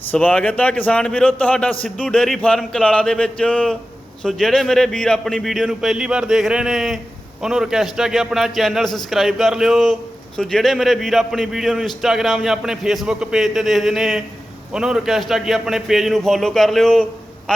ਸਵਾਗਤ ਆ ਕਿਸਾਨ ਵੀਰੋ, ਤੁਹਾਡਾ ਸਿੱਧੂ ਡੇਅਰੀ ਫਾਰਮ ਕਲਾਲਾ ਦੇ ਵਿੱਚ। ਸੋ ਜਿਹੜੇ ਮੇਰੇ ਵੀਰ ਆਪਣੀ ਵੀਡੀਓ ਨੂੰ ਪਹਿਲੀ ਵਾਰ ਦੇਖ ਰਹੇ ਨੇ, ਉਹਨੂੰ ਰਿਕਵੈਸਟ ਆ ਕਿ ਆਪਣਾ ਚੈਨਲ ਸਬਸਕ੍ਰਾਈਬ ਕਰ ਲਿਓ। ਸੋ ਜਿਹੜੇ ਮੇਰੇ ਵੀਰ ਆਪਣੀ ਵੀਡੀਓ ਨੂੰ ਇੰਸਟਾਗ੍ਰam ਜਾਂ ਆਪਣੇ ਫੇਸਬੁੱਕ ਪੇਜ ਤੇ ਦੇਖਦੇ ਨੇ, ਉਹਨਾਂ ਨੂੰ ਰਿਕਵੈਸਟ ਆ ਕਿ ਆਪਣੇ ਪੇਜ ਨੂੰ ਫੋਲੋ ਕਰ ਲਿਓ।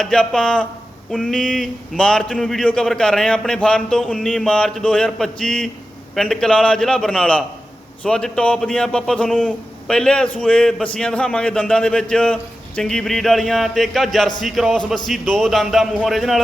ਅੱਜ ਆਪਾਂ 19 ਮਾਰਚ ਨੂੰ ਵੀਡੀਓ ਕਵਰ ਕਰ ਰਹੇ ਹਾਂ ਆਪਣੇ ਫਾਰਮ ਤੋਂ 19 ਮਾਰਚ 2025 ਪਿੰਡ ਕਲਾਲਾ, ਜ਼ਿਲ੍ਹਾ ਬਰਨਾਲਾ। ਸੋ ਅੱਜ ਟੌਪ ਦੀਆਂ ਆਪਾਂ ਆਪਾਂ ਤੁਹਾਨੂੰ ਪਹਿਲੇ ਸੂਏ ਬੱਸੀਆਂ ਦਿਖਾਵਾਂਗੇ ਦੰਦਾਂ ਦੇ ਵਿੱਚ। ਚੰਗੀ ਬਰੀਡ ਵਾਲੀਆਂ ਤੇ ਇੱਕ ਆ ਜਰਸੀ ਕ੍ਰਾਸ ਬੱਸੀ, ਦੋ ਦੰਦਾਂ ਮੂੰਹੋਂ ਨਾਲ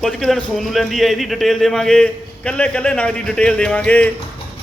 ਕੁਝ ਕੁ ਦਿਨ ਸੂਨ ਨੂੰ ਲੈਂਦੀ ਹੈ, ਇਹਦੀ ਡਿਟੇਲ ਦੇਵਾਂਗੇ। ਕੱਲੇ ਕੱਲੇ ਨਗ ਦੀ ਡਿਟੇਲ ਦੇਵਾਂਗੇ।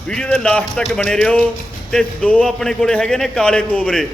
ਵੀਡੀਓ ਦੇ ਲਾਸਟ ਤੱਕ ਬਣੇ ਰਹੋ। ਤੇ ਦੋ ਆਪਣੇ ਕੋਲੇ ਹੈਗੇ ਨੇ ਕਾਲੇ ਕੋਬਰੇ।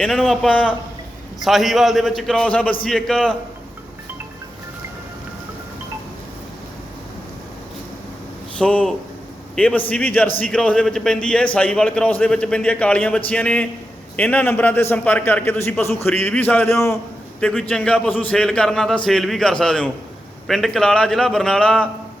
ਇਹਨਾਂ ਨੂੰ ਆਪਾਂ ਸਾਹੀਵਾਲ ਦੇ ਵਿੱਚ ਕ੍ਰਾਸ ਆ ਬੱਸੀ ਇੱਕ। ਸੋ ਇਹ ਬੱਸੀ ਵੀ ਜਰਸੀ ਕ੍ਰਾਸ ਦੇ ਵਿੱਚ ਪੈਂਦੀ ਹੈ, ਸਾਈਵਾਲ ਕ੍ਰਾਸ ਦੇ ਵਿੱਚ ਪੈਂਦੀ ਹੈ, ਕਾਲੀਆਂ ਬੱਚੀਆਂ ਨੇ। ਇਹਨਾਂ ਨੰਬਰਾਂ ਤੇ ਸੰਪਰਕ ਕਰਕੇ ਤੁਸੀਂ ਪਸ਼ੂ ਖਰੀਦ ਵੀ ਸਕਦੇ ਹੋ ਤੇ ਕੋਈ ਚੰਗਾ ਪਸ਼ੂ ਸੇਲ ਕਰਨਾ ਤਾਂ ਸੇਲ ਵੀ ਕਰ ਸਕਦੇ ਹੋ। ਪਿੰਡ ਕਲਾਲਾ ਜ਼ਿਲ੍ਹਾ ਬਰਨਾਲਾ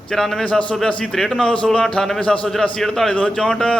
94782 63916 98784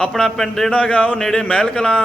ਆਪਣਾ ਪਿੰਡ ਜਿਹੜਾ ਹੈਗਾ, ਉਹ ਨੇੜੇ ਮਹਿਲ ਕਲਾਂ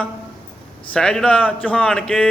ਸਹਿਜੜਾ ਚੌਹਾਨ ਕੇ,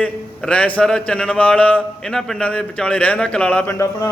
ਰੈਸਰ, ਚੰਨਣਵਾਲ। ਇਹਨਾਂ ਪਿੰਡਾਂ ਦੇ ਵਿਚਾਲੇ ਰਹਿੰਦਾ ਕਲਾਲਾ ਪਿੰਡ ਆਪਣਾ।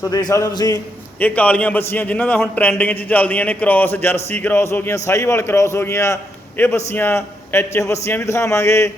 ਸੋ ਦੇਖ ਸਕਦੇ ਹੋ ਤੁਸੀਂ ਇਹ ਕਾਲੀਆਂ ਬੱਸੀਆਂ ਜਿਨ੍ਹਾਂ ਦਾ ਹੁਣ ਟ੍ਰੈਂਡਿੰਗ 'ਚ ਚੱਲਦੀਆਂ ਨੇ ਕ੍ਰਾਸ ਜਰਸੀ ਕ੍ਰਾਸ ਹੋ ਗਈਆਂ ਸਾਈਵਾਲ ਕ੍ਰਾਸ ਹੋ ਗਈਆਂ, ਇਹ ਬੱਸੀਆਂ ਐਚਐਫ ਬੱਸੀਆਂ ਵੀ ਦਿਖਾਵਾਂਗੇ।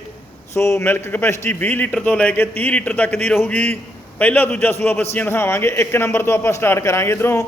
ਸੋ ਮਿਲਕ ਕਪੈਸਿਟੀ 20 ਲੀਟਰ ਤੋਂ ਲੈ ਕੇ 30 ਲੀਟਰ ਤੱਕ ਦੀ ਰਹੂਗੀ। ਪਹਿਲਾ ਦੂਜਾ ਸੂਆ ਬੱਸੀਆਂ ਦਿਖਾਵਾਂਗੇ, ਇੱਕ ਨੰਬਰ ਤੋਂ ਆਪਾਂ ਸਟਾਰਟ ਕਰਾਂਗੇ ਇਧਰੋਂ।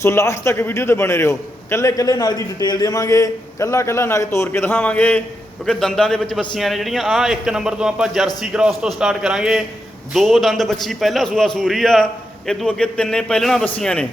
ਸੋ ਲਾਸਟ ਤੱਕ ਵੀਡੀਓ ਤੇ ਬਣੇ ਰਹੋ। ਕੱਲੇ ਕੱਲੇ ਨਗ ਦੀ ਡਿਟੇਲ ਦੇਵਾਂਗੇ, ਕੱਲਾ ਕੱਲਾ ਨਗ ਤੋੜ ਕੇ ਦਿਖਾਵਾਂਗੇ, ਕਿਉਂਕਿ ਦੰਦਾਂ ਦੇ ਵਿੱਚ ਬੱਸੀਆਂ ਨੇ ਜਿਹੜੀਆਂ ਆ ਇੱਕ ਨੰਬਰ ਤੋਂ ਆਪਾਂ ਜਰਸੀ ਕ੍ਰਾਸ ਤੋਂ ਸਟਾਰਟ ਕਰਾਂਗੇ। ਦੋ ਦੰਦ ਬੱਚੀ ਪਹਿਲਾ ਸੂਆ ਸੂਰੀ ਆ। ਇਦੋਂ ਅੱਗੇ ਤਿੰਨੇ ਪਹਿਲਣਾ ਬੱਸੀਆਂ ਨੇ।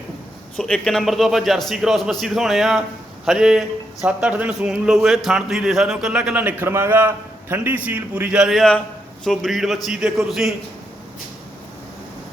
ਸੋ ਇੱਕ ਨੰਬਰ ਤੋਂ ਆਪਾਂ ਜਰਸੀ ਕ੍ਰਾਸ ਬੱਸੀ ਦਿਖਾਉਣੇ ਆ। ਹਜੇ 7-8 ਦਿਨ ਸੂਨ ਲਊ ਇਹ ਥਣ ਤੁਸੀਂ ਦੇ ਸਕਦੇ ਹੋ ਕੱਲਾ ਕੱਲਾ ਨਿਖੜਵਾਂਗਾ ਠੰਡੀ ਸੀਲ ਪੂਰੀ ਜ਼ਿਆਦੇ ਆ। ਸੋ ਬਰੀਡ ਬੱਚੀ ਦੇਖੋ ਤੁਸੀਂ।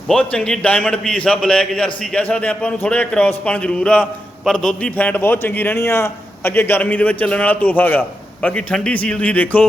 ਬਹੁਤ ਚੰਗੀ ਡਾਇਮੰਡ ਪੀਸ ਆ ਬਲੈਕ ਜਰਸੀ ਕਹਿ ਸਕਦੇ ਆ ਆਪਾਂ ਨੂੰ ਥੋੜਾ ਜਿਹਾ ਕ੍ਰਾਸਪਨ ਜ਼ਰੂਰ ਆ, ਪਰ ਦੁੱਧ ਦੀ ਫੈਂਟ ਬਹੁਤ ਚੰਗੀ ਰਹਿਣੀ ਆ। ਅੱਗੇ ਗਰਮੀ ਦੇ ਵਿੱਚ ਚੱਲਣ ਵਾਲਾ ਤੋਹਫਾ ਗਾ। ਬਾਕੀ ਠੰਡੀ ਸੀਲ ਤੁਸੀਂ ਦੇਖੋ,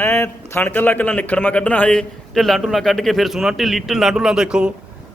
ਐ ਥਣ ਕੱਲਾ ਕੱਲਾ ਨਿਖੜਮਾ ਕੱਢਣਾ ਹਜੇ ਢਿੱਲਾਂ ਢੁੱਲਾਂ ਕੱਢ ਕੇ ਫਿਰ ਸੁਣਾ, ਢਿੱਲੀ ਢਿੱਲਾਂ ਢੁੱਲਾਂ ਦੇਖੋ।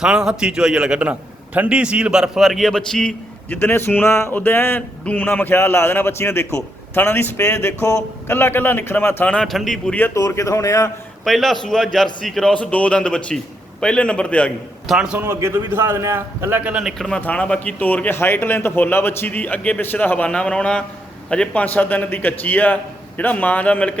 ਥਣ ਹੱਥੀ ਚੁਆਈ ਵਾਲਾ ਕੱਢਣਾ। ਠੰਡੀ ਸੀਲ ਬਰਫ਼ ਵਰਗੀ ਆ ਬੱਚੀ ਜਿੱਦਨੇ ਸੂਣਾ, ਉਹਦੇ ਐ ਡੂਮਣਾ ਮਖਿਆ ਲਾ ਦੇਣਾ ਬੱਚੀ ਨੇ ਦੇਖੋ। ਥਾਣਾ ਦੀ ਸਪੇਸ ਦੇਖੋ, ਕੱਲਾ ਕੱਲਾ ਨਿਖੜਮਾ ਥਾਣਾ, ਠੰਡੀ ਪੂਰੀ ਆ ਤੋੜ ਕੇ ਦਿਖਾਉਣੇ ਆ। ਪਹਿਲਾ ਸੂਆ ਜਰਸੀ ਕ੍ਰਾਸ, ਦੋ ਦੰਦ ਬੱਚੀ। ਪਹਿਲੇ ਨੰਬਰ ਤੇ ਆ ਗਈ। ਥਣ ਤੁਹਾਨੂੰ ਅੱਗੇ ਤੋਂ ਵੀ ਦਿਖਾ ਦਿੰਦੇ ਆ। ਕੱਲਾ ਕੱਲਾ ਨਿਕੜਮਾ ਥਾਣਾ, ਬਾਕੀ ਤੋੜ ਕੇ ਹਾਈਟ ਲੈਂਥ ਫੁੱਲਾ ਬੱਚੀ ਦੀ। ਅੱਗੇ ਪਿੱਛੇ ਦਾ ਹਵਾਨਾ ਬਣਾਉਣਾ। ਅਜੇ 5-7 ਦਿਨ ਦੀ ਕੱਚੀ ਆ। ਜਿਹੜਾ ਮਾਂ ਦਾ ਮਿਲਕ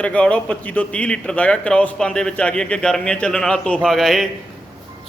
ਰਿਕਾਰਡ ਉਹ 25 ਤੋਂ 30 ਲੀਟਰ ਦਾ ਹੈਗਾ। ਕ੍ਰਾਸ ਪਾਨ ਦੇ ਵਿੱਚ ਆ ਗਈ ਅੱਗੇ ਗਰਮੀਆਂ ਚੱਲਣ ਵਾਲਾ ਤੋਹਫਾ ਹੈਗਾ ਇਹ।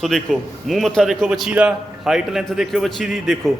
ਸੋ ਦੇਖੋ, ਮੂੰਹ ਮੱਥਾ ਦੇਖੋ ਬੱਚੀ ਦਾ ਹਾਈਟ ਲੈਂਥ ਦੇਖਿਓ ਬੱਚੀ ਦੀ, ਦੇਖੋ।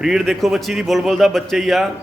ਰੀੜ ਦੇਖੋ ਬੱਚੀ ਦੀ, ਬੁਲਬੁਲ ਦਾ ਬੱਚਾ ਹੀ ਆ।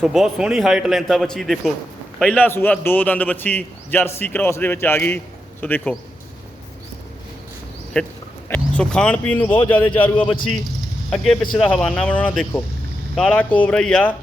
ਸੋ ਬਹੁਤ ਸੋਹਣੀ ਹਾਈਟ ਲੈਂਥ ਆ ਬੱਚੀ, ਦੇਖੋ। ਪਹਿਲਾ ਸੂਆ, ਦੋ ਦੰਦ ਬੱਚੀ, ਜਰਸੀ ਕ੍ਰਾਸ ਦੇ ਵਿੱਚ ਆ ਗਈ। ਸੋ ਦੇਖੋ। ਸੋ ਖਾਣ ਪੀਣ ਨੂੰ ਬਹੁਤ ਜ਼ਿਆਦਾ ਚਾਰੂ ਆ ਬੱਚੀ। ਅੱਗੇ ਪਿੱਛੇ ਦਾ ਹਵਾਨਾ ਬਣਾਉਣਾ, ਦੇਖੋ। ਕਾਲਾ ਕੋਬਰਾ ਹੀ ਆ।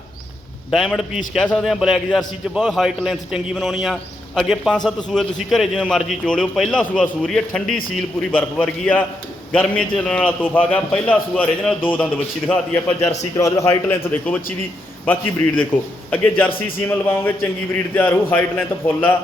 ਡਾਇਮੰਡ ਪੀਸ ਕਹਿ ਸਕਦੇ ਆ ਬਲੈਕ ਜਰਸੀ ਚ ਬਹੁਤ ਹਾਈਟ ਲੈਂਥ ਚੰਗੀ ਬਣਾਉਣੀ ਆ। ਅੱਗੇ ਪੰਜ ਸੱਤ ਸੂਏ ਤੁਸੀਂ ਘਰੇ ਜਿਵੇਂ ਮਰਜ਼ੀ ਚੋਲਿਓ, ਪਹਿਲਾ ਸੂਆ ਸੂਰੀ ਹੈ, ਠੰਡੀ ਸੀਲ ਪੂਰੀ ਬਰਫ਼ ਵਰਗੀ ਆ। ਗਰਮੀਆਂ ਚ ਚੱਲਣ ਵਾਲਾ ਤੋਹਫਾ ਗਾ ਪਹਿਲਾ ਸੂਆ ਰੀਜਨਲ ਦੋ ਦੰਦ ਬੱਚੀ ਦਿਖਾਤੀ, ਆਪਾਂ ਜਰਸੀ ਕਰਾਸ ਦਾ ਹਾਈਟ ਲੈਂਥ ਦੇਖੋ ਬੱਚੀ ਦੀ, ਬਾਕੀ ਬਰੀਡ ਦੇਖੋ। ਅੱਗੇ ਜਰਸੀ ਸੀਮ ਲਵਾਉਂਗੇ ਚੰਗੀ ਬਰੀਡ ਤਿਆਰ ਹੋਊ ਹਾਈਟ ਲੈਂਥ ਫੁੱਲ ਆ,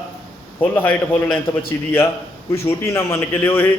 ਫੁੱਲ ਹਾਈਟ ਫੁੱਲ ਲੈਂਥ ਬੱਚੀ ਦੀ ਆ। ਕੋਈ ਛੋਟੀ ਨਾ ਮੰਨ ਕੇ ਲਿਓ ਇਹ।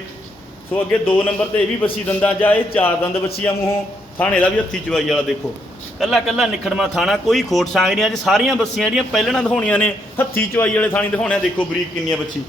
ਸੋ ਅੱਗੇ 2 ਨੰਬਰ ਤੇ ਇਹ ਵੀ ਬੱਸੀ ਦੰਦਾਂ ਜਾਂ ਇਹ ਚਾਰ ਦੰਦ ਬੱਚੀ ਆ ਮੂੰਹੋਂ। ਥਾਣੇ ਦਾ ਵੀ ਹੱਥੀ ਚਵਾਈ ਵਾਲਾ ਦੇਖੋ। ਕੱਲਾ ਕੱਲਾ ਨਿਖੜਮਾ ਥਾਣਾ, ਕੋਈ ਖੋਟ ਸਾਂਗ ਨਹੀਂ, ਅੱਜ ਸਾਰੀਆਂ ਬੱਸੀਆਂ ਜਿਹੜੀਆਂ ਪਹਿਲਣਾ ਦਿਖਾਉਣੀਆਂ ਨੇ, ਹੱਥੀ ਚਵਾਈ ਵਾਲੇ ਥਾਣੇ ਦਿਖਾਉਣਿਆ, ਦੇਖੋ ਬਰੀਕ ਕਿੰਨੀਆਂ ਬੱਚੀ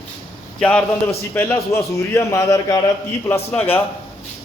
ਚਾਰ ਦੰਦ ਬੱਸੀ, ਪਹਿਲਾ ਸੂਆ ਸੂਰੀਆ ਮਾਂ ਦਾ ਰਿਕਾਰਡ ਆ 30 ਪਲੱਸ ਦਾਗਾ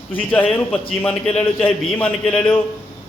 ਤੁਸੀਂ ਚਾਹੇ ਇਹਨੂੰ 25 ਮੰਨ ਕੇ ਲੈ ਲਿਓ, ਚਾਹੇ 20 ਮੰਨ ਕੇ ਲੈ ਲਿਓ,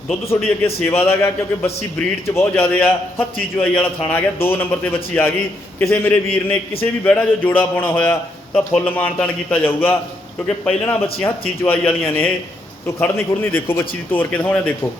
ਦੁੱਧ ਤੁਹਾਡੀ ਅੱਗੇ ਸੇਵਾ ਦਾਗਾ ਕਿਉਂਕਿ ਬੱਸੀ ਬਰੀਡ ਚ ਬਹੁਤ ਜ਼ਿਆਦਾ ਆ, ਹੱਥੀ ਚਵਾਈ ਵਾਲਾ ਥਾਣਾ ਆ ਗਿਆ 2 ਨੰਬਰ ਤੇ ਬੱਚੀ ਆ ਗਈ। ਕਿਸੇ ਮੇਰੇ ਵੀਰ ਨੇ ਕਿਸੇ ਵੀ ਬਹਿੜਾ ਜੋ ਜੋੜਾ ਪਾਉਣਾ ਹੋਇਆ, ਤਾਂ ਫੁੱਲ ਮਾਨਤਾਨ ਕੀਤਾ ਜਾਊਗਾ, ਕਿਉਂਕਿ ਪਹਿਲਣਾ ਬੱਚੀਆਂ ਹੱਥੀ ਚਵਾਈ ਵਾਲੀਆਂ ਨੇ ਇਹ। ਤੋ ਖੜਨੀ ਖੁੜਨੀ ਦੇਖੋ ਬੱਚੀ ਦੀ ਤੋੜ ਕੇ ਦਿਖਾਉਣੇ ਦੇਖੋ।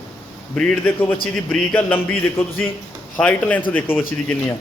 ਬਰੀਡ ਦੇਖੋ ਬੱਚੀ ਦੀ, ਬਰੀਕ ਆ, ਲੰਬੀ ਦੇਖੋ ਤੁਸੀਂ। ਹਾਈਟ ਲੈਂਥ ਦੇਖੋ ਬੱਚੀ ਦੀ ਕਿੰਨੀ ਆ।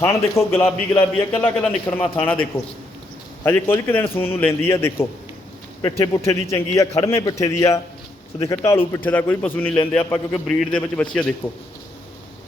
ਥਣ ਦੇਖੋ, ਗੁਲਾਬੀ ਗੁਲਾਬੀ ਆ, ਕੱਲਾ ਕੱਲਾ ਨਿਖੜਮਾ ਥਾਣਾ ਦੇਖੋ। ਹਜੇ ਕੁਝ ਕੁ ਦਿਨ ਸੂਨ ਨੂੰ ਲੈਂਦੀ ਆ, ਦੇਖੋ। ਪਿੱਠੇ ਪੁੱਠੇ ਦੀ ਚੰਗੀ ਆ ਖੜਮੇ ਪਿੱਠੇ ਦੀ ਆ। ਸੋ ਦੇਖੋ, ਢਾਲੂ ਪਿੱਠੇ ਦਾ ਕੋਈ ਪਸ਼ੂ ਨਹੀਂ ਲੈਂਦੇ ਆਪਾਂ, ਕਿਉਂਕਿ ਬਰੀਡ ਦੇ ਵਿੱਚ ਬੱਚੀ ਆ, ਦੇਖੋ।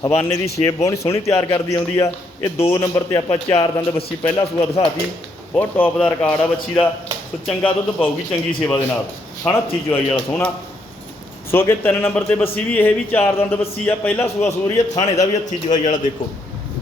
ਹਵਾਨੇ ਦੀ ਸ਼ੇਪ ਬਹੁਤ ਸੋਹਣੀ ਤਿਆਰ ਕਰਦੀ ਆਉਂਦੀ ਆ। ਇਹ 2 ਨੰਬਰ ਤੇ ਆਪਾਂ ਚਾਰ ਦੰਦ ਬੱਚੀ ਪਹਿਲਾ ਸੂਆ ਦਿਖਾਤੀ। ਬਹੁਤ ਟੌਪ ਦਾ ਰਿਕਾਰਡ ਆ ਬੱਚੀ ਦਾ। ਸੋ ਚੰਗਾ ਦੁੱਧ ਪਾਊਗੀ, ਚੰਗੀ ਸੇਵਾ ਦੇ ਨਾਲ। ਖਾਣਾ ਹੱਥੀ ਚਵਾਈ ਵਾਲਾ ਸੋਹਣਾ ਸੋ ਅੱਗੇ ਤਿੰਨ ਨੰਬਰ ਤੇ ਬੱਸੀ ਵੀ, ਇਹ ਵੀ ਚਾਰ ਦੰਦ ਬੱਸੀ ਆ। ਪਹਿਲਾ ਸੂਆ ਸੂਰੀ ਆ, ਥਾਣੇ ਦਾ ਵੀ ਹੱਥੀ ਚਵਾਈ ਵਾਲਾ ਦੇਖੋ।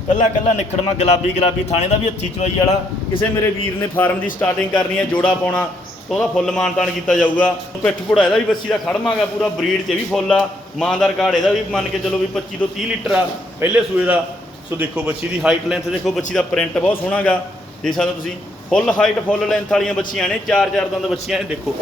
ਕੱਲਾ ਕੱਲਾ ਨਿਖੜਮਾ, ਗੁਲਾਬੀ ਗੁਲਾਬੀ ਥਾਣੇ ਦਾ ਵੀ ਹੱਥੀ ਚਵਾਈ ਵਾਲਾ। ਕਿਸੇ ਮੇਰੇ ਵੀਰ ਨੇ ਫਾਰਮ ਦੀ ਸਟਾਰਟਿੰਗ ਕਰਨੀ ਹੈ ਜੋੜਾ ਪਾਉਣਾ, ਤਾਂ ਉਹਦਾ ਫੁੱਲ ਮਾਨਤਾਨ ਕੀਤਾ ਜਾਊਗਾ। ਪਿੱਠ ਪੁੜਾ ਇਹਦਾ ਵੀ ਬੱਸੀ ਦਾ ਖੜਮਾਗਾ ਪੂਰਾ, ਬਰੀਡ 'ਚ ਵੀ ਫੁੱਲ ਆ। ਮਾਂ ਦਾ ਰਿਕਾਰਡ ਇਹਦਾ ਵੀ ਮੰਨ ਕੇ ਚਲੋ ਵੀ 25 ਤੋਂ 30 ਲੀਟਰ ਆ, ਪਹਿਲੇ ਸੂਏ ਦਾ। ਸੋ ਦੇਖੋ ਬੱਚੀ ਦੀ ਹਾਈਟ ਲੈਂਥ ਦੇਖੋ ਬੱਚੀ ਦਾ ਪ੍ਰਿੰਟ ਬਹੁਤ ਸੋਹਣਾਗਾ ਦੇਖ ਸਕਦੇ ਹੋ ਤੁਸੀਂ। ਫੁੱਲ ਹਾਈਟ ਫੁੱਲ ਲੈਂਥ ਵਾਲੀਆਂ ਬੱਚੀਆਂ ਨੇ, ਚਾਰ ਚਾਰ ਦੰਦ ਬੱਚੀਆਂ ਨੇ, ਦੇਖੋ।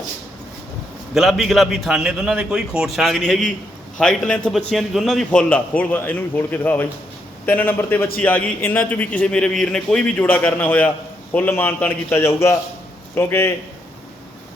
ਗੁਲਾਬੀ ਗੁਲਾਬੀ ਥਣ ਨੇ ਦੋਨਾਂ ਦੇ ਕੋਈ ਖੋਟ ਛਾਂਗ ਨਹੀਂ ਹੈਗੀ। ਹਾਈਟ ਲੈਂਥ ਬੱਚੀਆਂ ਦੀ ਦੋਨਾਂ ਦੀ ਫੁੱਲ ਆ। ਖੋਲ ਇਹਨੂੰ ਵੀ ਖੋਲ ਕੇ ਦਿਖਾ ਬਾਈ। ਤਿੰਨ ਨੰਬਰ ਤੇ ਬੱਚੀ ਆ ਗਈ। ਇਹਨਾਂ ਚੋਂ ਵੀ ਕਿਸੇ ਮੇਰੇ ਵੀਰ ਨੇ ਕੋਈ ਵੀ ਜੋੜਾ ਕਰਨਾ ਹੋਇਆ, ਫੁੱਲ ਮਾਨਤਾਨ ਕੀਤਾ ਜਾਊਗਾ। ਕਿਉਂਕਿ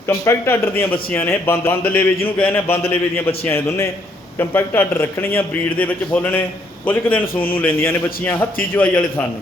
ਕੰਪੈਕਟ ਆਰਡਰ ਦੀਆਂ ਬੱਚੀਆਂ ਨੇ ਇਹ ਬੰਦ ਬੰਦ ਲੇਵੇ ਜਿਹਨੂੰ ਕਹਿੰਦੇ ਆ ਬੰਦ ਲੇਵੇ ਦੀਆਂ ਬੱਚੀਆਂ ਇਹ ਦੋਨੇ। ਕੰਪੈਕਟ ਆਰਡਰ ਰੱਖਣੀਆਂ ਬਰੀਡ ਦੇ ਵਿੱਚ ਫੁੱਲ ਨੇ। ਕੁਝ ਕੁ ਦਿਨ ਸੂਨ ਨੂੰ ਲੈਂਦੀਆਂ ਨੇ ਬੱਚੀਆਂ, ਹੱਥੀ ਜਵਾਈ ਵਾਲੇ ਥਾਨ। ਨੇ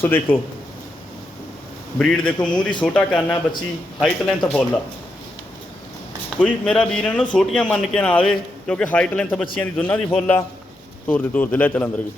ਸੋ ਦੇਖੋ ਬਰੀਡ ਦੇਖੋ, ਮੂੰਹ ਦੀ ਛੋਟਾ ਕਾਨਾ ਬੱਚੀ ਹਾਈਟ ਲੈਂਥ ਫੁੱਲ ਆ। ਕੋਈ ਮੇਰਾ ਵੀਰ ਇਹਨਾਂ ਨੂੰ ਛੋਟੀਆਂ ਮੰਨ ਕੇ ਨਾ ਆਵੇ, ਕਿਉਂਕਿ ਹਾਈਟ ਲੈਂਥ ਬੱਚੀਆਂ ਦੀ ਦੋਨਾਂ ਦੀ ਫੁੱਲ ਆ। ਤੋਰ ਦੇ ਤੋਰ ਦੇ ਲੈ ਚੱਲ ਅੰਦਰ ਵੀ।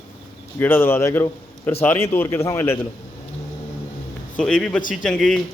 ਗੇੜਾ ਦਵਾ ਦਿਆ ਕਰੋ। ਫਿਰ ਸਾਰੀਆਂ ਤੋਰ ਕੇ ਦਿਖਾਵਾਂ ਲੈ ਚਲੋ। ਸੋ ਇਹ ਵੀ ਬੱਚੀ ਚੰਗੀ,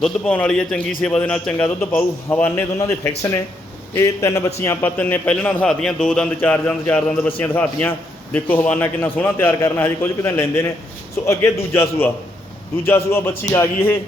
ਦੁੱਧ ਪਾਉਣ ਵਾਲੀ ਹੈ ਚੰਗੀ ਸੇਵਾ ਦੇ ਨਾਲ ਚੰਗਾ ਦੁੱਧ ਪਾਊ। ਹਵਾਨੇ ਦੋਨਾਂ ਦੇ ਫਿਕਸ ਨੇ। ਇਹ ਤਿੰਨ ਬੱਚੀਆਂ ਆਪਾਂ ਤਿੰਨੇ ਪਹਿਲਣਾ ਦਿਖਾਤੀਆਂ, ਦੋ ਦੰਦ, ਚਾਰ ਦੰਦ ਚਾਰ ਦੰਦ ਬੱਚੀਆਂ ਦਿਖਾਤੀਆਂ। ਦੇਖੋ ਹਵਾਨਾ ਕਿੰਨਾ ਸੋਹਣਾ ਤਿਆਰ ਕਰਨਾ, ਹਜੇ ਕੁਝ ਕੁ ਦਿਨ ਲੈਂਦੇ ਨੇ। ਸੋ ਅੱਗੇ ਦੂਜਾ ਸੂਆ। ਦੂਜਾ ਸੂਆ ਬੱਚੀ ਆ ਗਈ ਇਹ।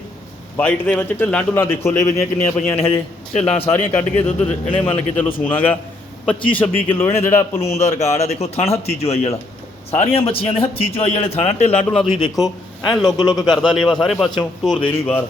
ਵਾਈਟ ਦੇ ਵਿੱਚ ਢਿੱਲਾਂ ਢੁੱਲਾਂ ਦੇਖੋ, ਲੇਵੇ ਦੀਆਂ ਕਿੰਨੀਆਂ ਪਈਆਂ ਨੇ ਹਜੇ। ਢਿੱਲਾਂ ਸਾਰੀਆਂ ਕੱਢ ਕੇ ਦੁੱਧ ਇਹਨੇ ਮੰਨ ਕੇ ਚੱਲੋ ਸੂਣਾਗਾ। 25 26 ਕਿਲੋ ਇਹਨੇ ਜਿਹੜਾ ਪਲੂਨ ਦਾ ਰਿਕਾਰਡ ਆ, ਦੇਖੋ, ਥਣ ਹੱਥੀ ਚੁਆਈ ਵਾਲਾ। ਸਾਰੀਆਂ ਬੱਚੀਆਂ ਦੇ ਹੱਥੀ ਚੁਆਈ ਵਾਲੇ ਥਾਣਾ ਢਿੱਲਾਂ ਢੁੱਲਾਂ ਤੁਸੀਂ ਦੇਖੋ। ਐਂ ਲੁੱਗ ਲੁੱਗ ਕਰਦਾ ਲੇਵਾ ਸਾਰੇ ਪਾਸਿਓਂ ਤੋਰ ਦੇ ਨੂੰ ਹੀ ਬਾਹਰ।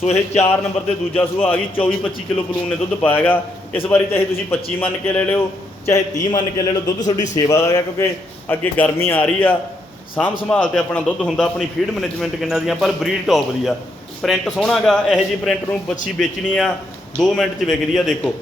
ਸੋ ਇਹ 4 ਨੰਬਰ ਤੇ ਦੂਜਾ ਸੂਆ ਆ ਗਈ 24 25 ਕਿਲੋ ਪਲੂਨ ਨੇ ਦੁੱਧ ਪਾਇਆਗਾ। ਇਸ ਵਾਰੀ ਚਾਹੇ ਤੁਸੀਂ 25 ਮੰਨ ਕੇ ਲੈ ਲਿਓ, ਚਾਹੇ 30 ਮੰਨ ਕੇ ਲੈ ਲਿਓ, ਦੁੱਧ ਤੁਹਾਡੀ ਸੇਵਾ ਦਾ ਹੈ ਕਿਉਂਕਿ ਅੱਗੇ ਗਰਮੀ ਆ ਰਹੀ ਆ। ਸਾਂਭ ਸੰਭਾਲ ਤੇ ਆਪਣਾ ਦੁੱਧ ਹੁੰਦਾ, ਆਪਣੀ ਫੀਡ ਮੈਨੇਜਮੈਂਟ ਕਿੰਨਾ ਦੀਆਂ, ਪਰ ਬਰੀਡ ਟੌਪ ਦੀ ਆ। ਪ੍ਰਿੰਟ ਸੋਹਣਾਗਾ, ਇਹੋ ਜਿਹੀ ਪ੍ਰਿੰਟ ਨੂੰ ਬੱਚੀ ਵੇਚਣੀ ਆ 2 ਮਿੰਟ 'ਚ ਵਿਕਦੀ ਆ, ਦੇਖੋ।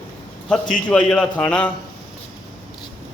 ਹੱਥੀ ਚਵਾਈ ਵਾਲਾ ਥਾਣਾ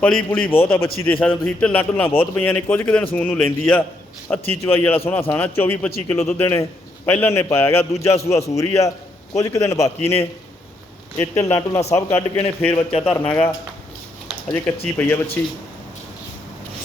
ਪਲੀ ਪੁਲੀ ਬਹੁਤ ਆ ਬੱਚੀ ਦੇ ਸਕਦੇ ਤੁਸੀਂ, ਢਿੱਲਾਂ ਢੁੱਲਾਂ ਬਹੁਤ ਪਈਆਂ ਨੇ, ਕੁਝ ਕੁ ਦਿਨ ਸੂਨ ਨੂੰ ਲੈਂਦੀ ਆ। ਹੱਥੀ ਚਵਾਈ ਵਾਲਾ ਸੋਹਣਾ ਥਾਣਾ 24 25 ਕਿਲੋ ਦੁੱਧ ਨੇ ਪਹਿਲਾਂ ਨੇ ਪਾਇਆਗਾ, ਦੂਜਾ ਸੂਆ ਸੂਰੀ ਆ, ਕੁਝ ਕੁ ਦਿਨ ਬਾਕੀ ਨੇ। ਇਹ ਢਿੱਲਾਂ ਢੁੱਲਾਂ ਸਭ ਕੱਢ ਕੇ ਨੇ ਫੇਰ ਬੱਚਾ ਧਰਨਾਗਾ। ਅਜੇ ਕੱਚੀ ਪਈ ਆ ਬੱਚੀ।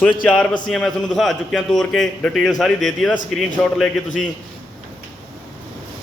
ਸੋ ਇਹ ਚਾਰ ਬੱਸੀਆਂ ਮੈਂ ਤੁਹਾਨੂੰ ਦਿਖਾ ਚੁੱਕਿਆ ਤੋਰ ਕੇ ਡਿਟੇਲ ਸਾਰੀ ਦੇਤੀ, ਇਹਦਾ ਸਕਰੀਨਸ਼ਾਟ ਲੈ ਕੇ ਤੁਸੀਂ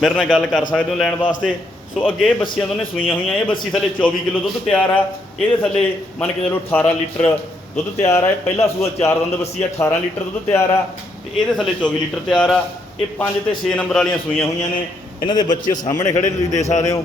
ਮੇਰੇ ਨਾਲ ਗੱਲ ਕਰ ਸਕਦੇ ਹੋ ਲੈਣ ਵਾਸਤੇ। ਸੋ ਅੱਗੇ ਇਹ ਬੱਸੀਆਂ ਦੋਨੇ ਸੂਈਆਂ ਹੋਈਆਂ, ਇਹ ਬੱਸੀ ਥੱਲੇ 24 ਕਿਲੋ ਦੁੱਧ ਤਿਆਰ ਆ, ਇਹਦੇ ਥੱਲੇ ਮੰਨ ਕੇ ਚਲੋ 18 ਲੀਟਰ ਦੁੱਧ ਤਿਆਰ ਆ, ਇਹ ਪਹਿਲਾ ਸੂਆ ਚਾਰ ਦੰਦ ਬੱਸੀ ਆ 18 ਲੀਟਰ ਦੁੱਧ ਤਿਆਰ ਆ, ਤੇ ਇਹਦੇ ਥੱਲੇ 24 ਲੀਟਰ ਤਿਆਰ ਆ, ਇਹ 5 ਤੇ 6 ਨੰਬਰ ਵਾਲੀਆਂ ਸੂਈਆਂ ਹੋਈਆਂ ਨੇ। ਇਹਨਾਂ ਦੇ ਬੱਚੇ ਸਾਹਮਣੇ ਖੜੇ ਤੁਸੀਂ ਦੇਖ ਸਕਦੇ ਹੋ।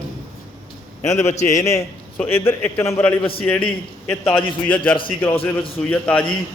ਇਹਨਾਂ ਦੇ ਬੱਚੇ ਇਹ ਨੇ। ਸੋ ਇਧਰ ਇੱਕ ਨੰਬਰ ਵਾਲੀ ਬੱਸੀ ਹੈ ਜਿਹੜੀ, ਇਹ ਤਾਜੀ ਸੂਈ ਆ, ਜਰਸੀ ਕ੍ਰਾਸ ਦੇ ਵਿੱਚ ਸੂਈ ਆ, ਤਾਜੀ।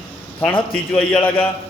ਥਣ ਹੱਥੀ ਚਵਾਈ ਵਾਲਾਗਾ।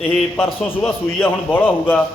ਇਹ ਪਰਸੋਂ ਸਵੇਰ ਸੂਈ ਆ, ਹੁਣ ਬੋਲਾ ਹੋਊਗਾ।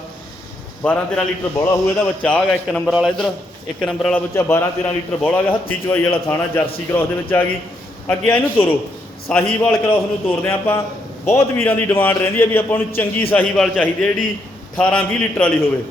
12 13 ਲੀਟਰ ਬੋਲਾ ਹੋਊ, ਇਹਦਾ ਬੱਚਾ ਆਗਾ ਇੱਕ ਨੰਬਰ ਵਾਲਾ ਇਧਰ। ਇੱਕ ਨੰਬਰ ਵਾਲਾ ਬੱਚਾ 12 13 ਲੀਟਰ ਬੋਲਾ ਹੈਗਾ। ਹੱਥੀ ਚਵਾਈ ਵਾਲਾ ਥਾਣਾ ਜਰਸੀ ਕ੍ਰਾਸ ਦੇ ਵਿੱਚ ਆ ਗਈ। ਅੱਗੇ ਆ ਇਹਨੂੰ ਤੋਰੋ। ਸਾਹੀਵਾਲ ਕ੍ਰਾਸ ਨੂੰ ਤੋਰਦੇ ਆਪਾਂ। ਬਹੁਤ ਵੀਰਾਂ ਦੀ ਡਿਮਾਂਡ ਰਹਿੰਦੀ ਹੈ ਵੀ ਆਪਾਂ ਨੂੰ ਚੰਗੀ ਸਾਹੀਵਾਲ ਚਾਹੀਦੀ ਹੈ ਜਿਹੜੀ 18 20 ਲੀਟਰ ਵਾਲੀ ਹੋਵੇ।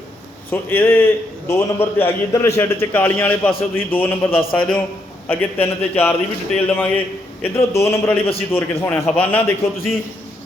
ਸੋ ਇਹ 2 ਨੰਬਰ ਤੇ ਆ ਗਈ। ਇਧਰਲੇ ਸ਼ੈੱਡ 'ਚ ਕਾਲੀਆਂ ਵਾਲੇ ਪਾਸੇ ਤੁਸੀਂ 2 ਨੰਬਰ ਦੱਸ ਸਕਦੇ ਹੋ। ਅੱਗੇ 3 ਤੇ 4 ਦੀ ਵੀ ਡਿਟੇਲ ਦੇਵਾਂਗੇ। ਇਧਰੋਂ 2 ਨੰਬਰ ਵਾਲੀ ਬੱਸੀ ਤੋਰ ਕੇ ਦਿਖਾਉਣਾ ਹਵਾਨਾ ਦੇਖੋ ਤੁਸੀਂ,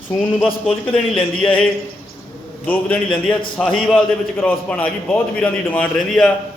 ਸੂਨ ਨੂੰ ਬਸ ਕੁਝ ਕੁ ਦੇਣੀ ਲੈਂਦੀ ਆ ਇਹ। ਦੋ ਕੁ ਦੇਣੀ ਲੈਂਦੀ ਆ। ਸਾਹੀਵਾਲ ਦੇ ਵਿੱਚ ਕ੍ਰਾਸ ਬਣ ਆ ਗਈ। ਬਹੁਤ ਵੀਰਾਂ ਦੀ ਡਿਮਾਂਡ ਰਹਿੰਦੀ ਆ।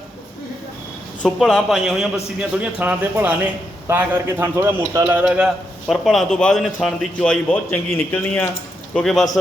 ਸੋ ਭਲਾਂ ਪਾਈਆਂ ਹੋਈਆਂ ਬੱਸੀ ਦੀਆਂ ਥੋੜੀਆਂ ਥਣਾਂ ਤੇ ਭਲਾਂ ਨੇ। ਤਾਂ ਕਰਕੇ ਥਣ ਥੋੜਾ ਮੋਟਾ ਲੱਗਦਾਗਾ। ਪਰ ਭਲਾਂ ਤੋਂ ਬਾਅਦ ਇਹਨੇ ਥਣ ਦੀ ਚੁਆਈ ਬਹੁਤ ਚੰਗੀ ਨਿਕਲਣੀ ਆ। ਕਿਉਂਕਿ ਬਸ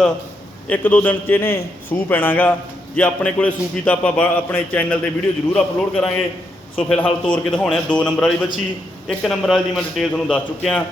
ਇੱਕ ਦੋ ਦਿਨ 'ਚ ਇਹਨੇ ਸੂ ਪੈਣਾਗਾ। ਜੇ ਆਪਣੇ ਕੋਲੇ ਸੂਪੀ ਤਾਂ ਆਪਾਂ ਬਾ- ਆਪਣੇ ਚੈਨਲ ਤੇ ਵੀਡੀਓ ਜ਼ਰੂਰ ਅਪਲੋਡ ਕਰਾਂਗੇ। ਸੋ ਫਿਲਹਾਲ ਤੋਰ ਕੇ ਦਿਖਾਉਣੇ ਆ, ਦੋ ਨੰਬਰ ਵਾਲੀ ਬੱਚੀ, ਇੱਕ ਨੰਬਰ ਵਾਲੀ ਦੀ ਮੈਂ ਡਿਟੇਲ ਤੁਹਾਨੂੰ ਦੱਸ ਚੁੱਕਿਆ।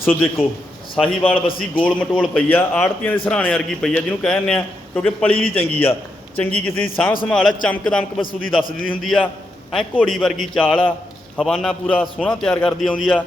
ਸੋ ਦੇਖੋ, ਸਾਹੀਵਾਲ ਬੱਸੀ ਗੋਲ ਮਟੋਲ ਪਈ ਆ, ਆੜਤੀਆਂ ਦੇ ਸਰਾਣੇ ਵਰਗੀ ਪਈ ਆ, ਜਿਹਨੂੰ ਕਹਿੰਦੇ ਆ, ਕਿਉਂਕਿ ਪਲੀ ਵੀ ਚੰਗੀ ਆ। ਚੰਗੀ ਕਿਸੇ ਦੀ ਸਾਂਭ ਸੰਭਾਲ ਆ, ਚਮਕ ਦਮਕ ਬੱਸੂ ਦੀ ਦੱਸ ਦਿੰਦੀ ਹੁੰਦੀ ਆ। ਐ ਘੋੜੀ ਵਰਗੀ ਚਾਲ ਆ, ਹਵਾਨਾ ਪੂਰਾ ਸੋਹਣਾ ਤਿਆਰ ਕਰਦੀ ਆਉਂਦੀ ਆ।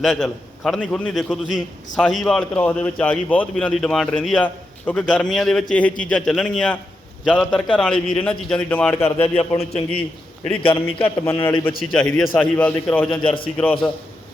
ਲੈ ਚੱਲ ਖੜਨੀ ਖੁੜਨੀ ਦੇਖੋ ਤੁਸੀਂ, ਸਾਹੀਵਾਲ ਕ੍ਰਾਸ ਦੇ ਵਿੱਚ ਆ ਗਈ, ਬਹੁਤ ਵੀਰਾਂ ਦੀ ਡਿਮਾਂਡ ਰਹਿੰਦੀ ਆ, ਕਿਉਂਕਿ ਗਰਮੀਆਂ ਦੇ ਵਿੱਚ ਇਹ ਚੀਜ਼ਾਂ ਚੱਲਣਗੀਆਂ। ਜ਼ਿਆਦਾਤਰ ਘਰਾਂ ਵਾਲੇ ਵੀਰ ਇਹਨਾਂ ਚੀਜ਼ਾਂ ਦੀ ਡਿਮਾਂਡ ਕਰਦੇ ਆ ਵੀ ਆਪਾਂ ਨੂੰ ਚੰਗੀ ਜਿਹੜੀ ਗਰਮੀ ਘੱਟ ਮੰਨਣ ਵਾਲੀ ਬੱਚੀ ਚਾਹੀਦੀ ਹੈ, ਸਾਹੀਵਾਲ ਦੇ ਕ੍ਰਾਸ ਜਾਂ ਜਰਸੀ ਕ੍ਰਾਸ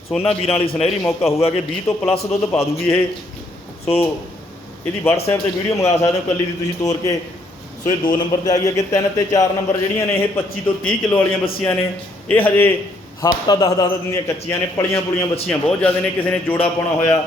ਸੋਨਾ ਵੀਰਾਂ ਲਈ ਸੁਨਹਿਰੀ ਮੌਕਾ ਹੋਊਗਾ ਕਿ 20 ਤੋਂ ਪਲੱਸ ਦੁੱਧ ਪਾ ਦੂਗੀ ਇਹ। ਸੋ ਇਹਦੀ WhatsApp ਤੇ ਵੀਡੀਓ ਮੰਗਾ ਸਕਦੇ ਹੋ, ਕੱਲੀ ਦੀ ਤੁਸੀਂ ਤੋਰ ਕੇ। ਸੋ ਇਹ 2 ਨੰਬਰ ਤੇ ਆ ਗਈ ਅੱਗੇ 3 ਤੇ 4 ਨੰਬਰ ਜਿਹੜੀਆਂ ਨੇ, ਇਹ 25 ਤੋਂ 30 ਕਿਲੋ ਵਾਲੀਆਂ ਬੱਸੀਆਂ ਨੇ। ਇਹ ਹਜੇ ਹਫਤਾ 10 10 ਦਿਨ ਦੀਆਂ ਕੱਚੀਆਂ ਨੇ ਪਲੀਆਂ ਪੁਲੀਆਂ ਬੱਸੀਆਂ ਬਹੁਤ ਜ਼ਿਆਦਾ ਨੇ, ਕਿਸੇ ਨੇ ਜੋੜਾ ਪਾਉਣਾ ਹੋਇਆ।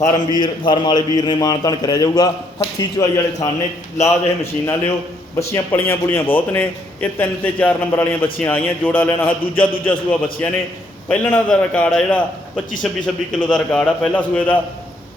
ਫਾਰਮ ਵੀਰ, ਫਾਰਮ ਵਾਲੇ ਵੀਰ ਨੇ ਮਾਣ ਮਾਨਤਾਨ ਕਰਿਆ ਜਾਊਗਾ। ਹੱਥੀ ਚੁਆਈ ਵਾਲੇ ਥਾਨ ਨੇ ਲਾਜ ਇਹ ਮਸ਼ੀਨਾਂ ਲਿਓ। ਬੱਸੀਆਂ ਪਲੀਆਂ ਪੁਲੀਆਂ ਬਹੁਤ ਨੇ। ਇਹ ਤਿੰਨ ਤੇ ਚਾਰ ਨੰਬਰ ਵਾਲੀਆਂ ਬੱਸੀਆਂ ਆ ਗਈਆਂ। ਜੋੜਾ ਲੈਣਾ ਹੈ ਦੂਜਾ ਦੂਜਾ ਸੂਆ ਬੱਸੀਆਂ ਨੇ। ਪਹਿਲਣਾ ਦਾ ਰਿਕਾਰਡ ਆ ਜਿਹੜਾ 25 26 26 ਕਿਲੋ ਦਾ ਰਿਕਾਰਡ ਆ ਪਹਿਲਾ ਸੂਏ ਦਾ।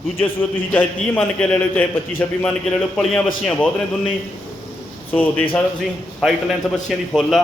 ਦੂਜੇ ਸੂਏ ਤੁਸੀਂ ਚਾਹੇ 30 ਮੰਨ ਕੇ ਲੈ ਲਓ, ਚਾਹੇ 25 26 ਮੰਨ ਕੇ ਲੈ ਲਓ। ਪਲੀਆਂ ਬੱਸੀਆਂ ਬਹੁਤ ਨੇ ਦੁੰਨੀ। ਸੋ ਦੇਖ ਸਕਦੇ ਤੁਸੀਂ ਹਾਈਟ ਲੈਂਥ ਬੱਚਿਆਂ ਦੀ ਫੁੱਲ ਆ।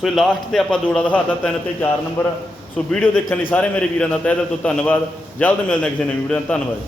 ਸੋ ਇਹ ਲਾਸਟ ਤੇ ਆਪਾਂ ਜੋੜਾ ਦਿਖਾਤਾ 3 ਤੇ 4 ਨੰਬਰ ਸੋ ਵੀਡੀਓ ਦੇਖਣ ਲਈ ਸਾਰੇ ਮੇਰੇ ਵੀਰਾਂ ਦਾ ਤਹਿ ਦਿਲ ਤੋਂ ਧੰਨਵਾਦ। ਜਲਦ ਮਿਲਦੇ ਕਿਸੇ ਨਵੀਂ ਵੀਡੀਓ ਨਾਲ। ਧੰਨਵਾਦ